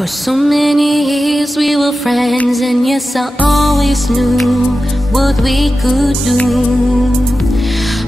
For so many years we were friends, and yes, I always knew what we could do.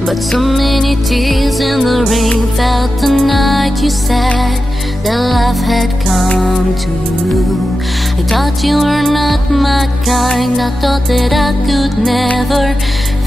But so many tears in the rain felt the night you said that love had come to you. I thought you were not my kind, I thought that I could never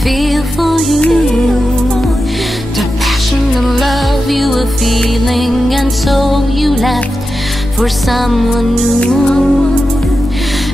feel for you. The passion and love you were feeling, and so you left for someone new.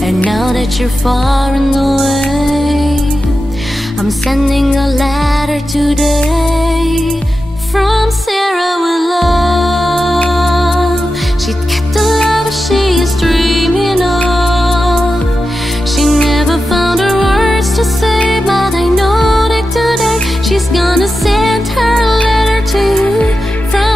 And now that you're far and away, I'm sending a letter today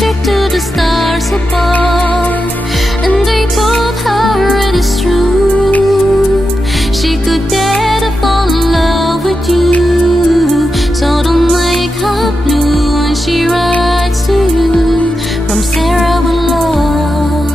picture to the stars above, and they told her it is true. She could to fall in love with you. So don't make her blue when she writes to you from Sarah with love.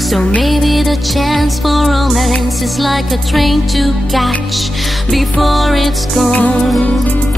So maybe the chance for romance is like a train to catch before it's gone.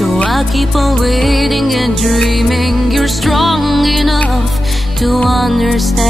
So I'll keep on waiting and dreaming you're strong enough to understand.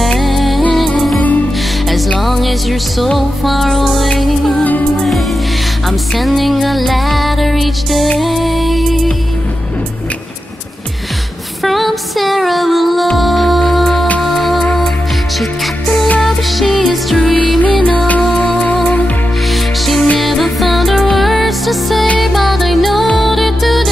As long as you're so far away, I'm sending a letter each day from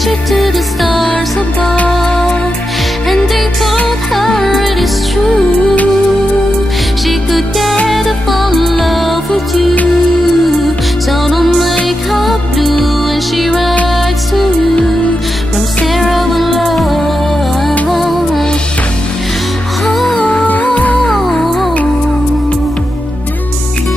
picture to the stars